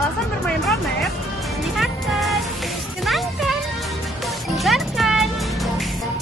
Alasan bermain ronet? Menyenangkan, menyenangkan, bugarkan,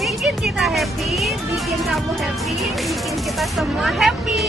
Bikin kita happy, bikin kamu happy, bikin kita semua happy.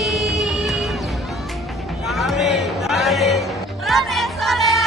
Ronet Solea.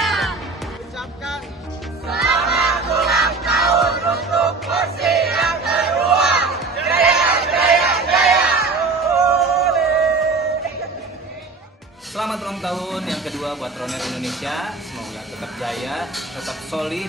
Selamat ulang tahun yang kedua buat Ronet Indonesia. Semoga tetap jaya, tetap solid,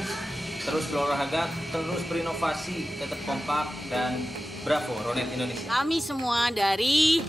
terus berolahraga, terus berinovasi, tetap kompak dan bravo Ronet Indonesia. Kami semua dari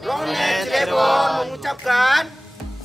Ronet Cirebon mengucapkan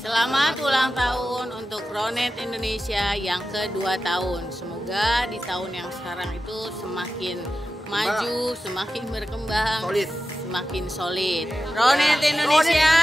Selamat ulang tahun untuk Ronet Indonesia yang kedua tahun. Semoga di tahun yang sekarang itu semakin maju, semakin berkembang, Solid. semakin solid. Ronet Indonesia.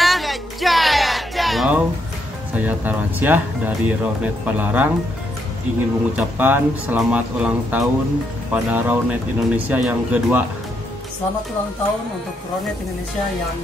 jaya jaya. Halo, saya Tarwansyah dari Ronet Palarang ingin mengucapkan selamat ulang tahun pada Ronet Indonesia yang kedua. Selamat ulang tahun untuk Ronet Indonesia yang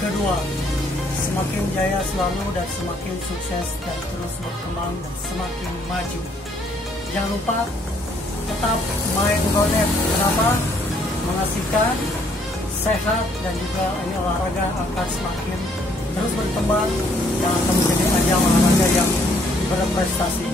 kedua. Semakin jaya selalu dan semakin sukses dan terus berkembang dan semakin maju. Jangan lupa tetap main Ronet. Kenapa? Mengasihkan, sehat dan juga ini olahraga akan semakin terus berkembang dan akan menjadi ajang olahraga yang berprestasi.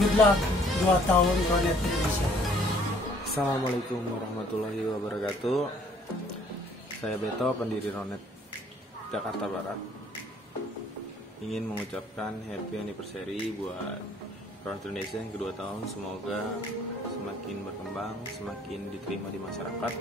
Good luck 2 tahun Ronet Indonesia. Assalamualaikum warahmatullahi wabarakatuh. Saya Beto, pendiri Ronet Jakarta Barat. Ingin mengucapkan happy anniversary buat Ronet Indonesia yang kedua tahun. Semoga semakin berkembang, semakin diterima di masyarakat,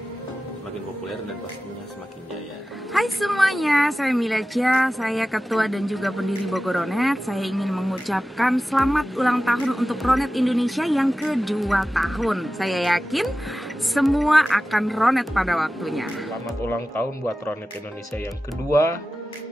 semakin populer dan pastinya semakin jaya. Hai semuanya, saya Milaja, saya ketua dan juga pendiri Bogoronet. Saya ingin mengucapkan selamat ulang tahun untuk Ronet Indonesia yang kedua tahun. Saya yakin semua akan ronet pada waktunya. Selamat ulang tahun buat Ronet Indonesia yang kedua.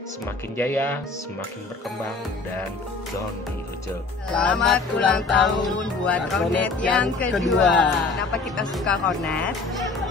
Semakin jaya, semakin berkembang, dan don't be a jerk. Selamat ulang tahun buat Ronet yang kedua. Kenapa kita suka Ronet?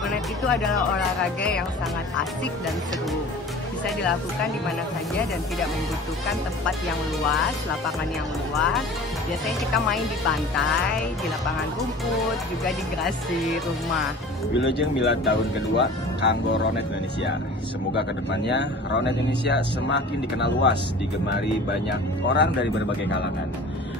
Ronet itu adalah olahraga yang sangat asik dan seru. Bisa dilakukan di mana saja dan tidak membutuhkan tempat yang luas, lapangan yang luas. Biasanya kita main di pantai, di lapangan rumput, juga di grasi rumah. Wilujeng Mila tahun kedua Kanggo Ronet Indonesia. Semoga ke depannya Ronet Indonesia semakin dikenal luas, digemari banyak orang dari berbagai kalangan,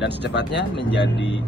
dan secepatnya menjadi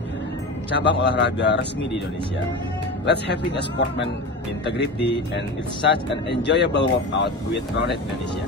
cabang olahraga resmi di Indonesia. Let's having a sportman integrity and it's such an enjoyable workout with Ronet Indonesia.